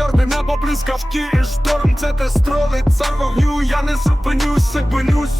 чорне небо, блискавки і шторм, це те строли, цар вогню, я не зупинюсь, зупинюсь,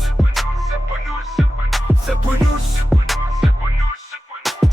зупинюсь.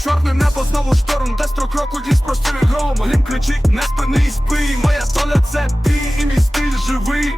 Чорне небо знову шторм, дестро кроку діс прострілює гром Глім кричить, не спини і спи, моя доля це ти і мій стиль живий,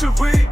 живий.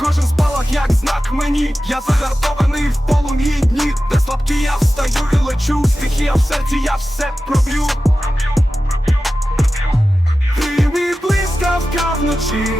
Кожен спалах як знак мені, я загартований в полум'ї дні, де слабкі я встаю і лечу, стихія в серці, я все проб'ю. Вночі,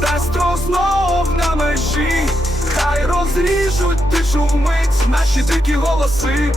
дестро знов на межі, хай розріжуть тишу вмить наші дикі голоси,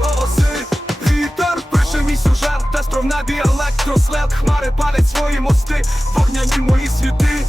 голоси. Вітер пише мій сюжет, дестро в небі електрослед, хмари палять свої мости, вогняні мої світи.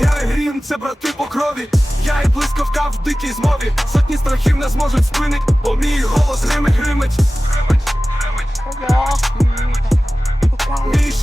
Я і грім, це брати по крові, я і блискавка в дикій змові, сотні страхів не зможуть спинить, бо мій голос гримить, гримить. Мій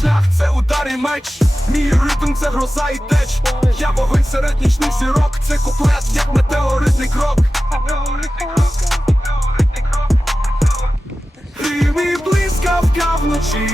шлях це удар і меч, мій ритм це гроза і теч. Я вогонь серед нічних зірок, це куплет, як метеоритний крок. Грім і блискавка вночі,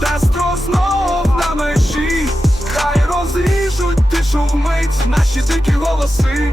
дестро знов на межі, хай розріжуть тишу вмить наші дикі голоси,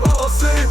голоси.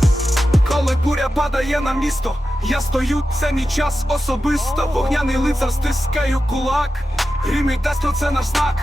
Коли буря падає на місто, я стою, це мій час особисто. Вогняний лицар стискаю кулак. Грім і дестро це наш знак.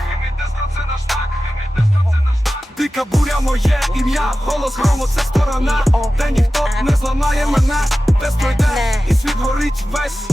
Дика буря моє ім'я, голос грому це сторона, де ніхто не зламає мене, дестро йде, і світ горить весь.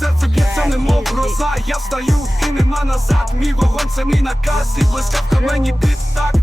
Серце б'ється, немов гроза, я встаю і нема назад. Мій вогонь це мій наказ, і блискавка мені під так.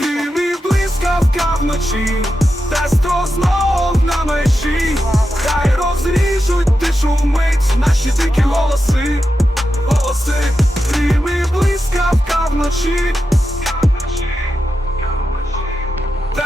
І мій блискавка вночі,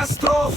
дестро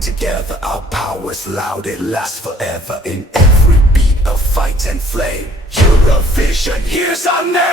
together. Our power's loud, it lasts forever. In every beat of fight and flame. Eurovision, here's our name.